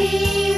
You.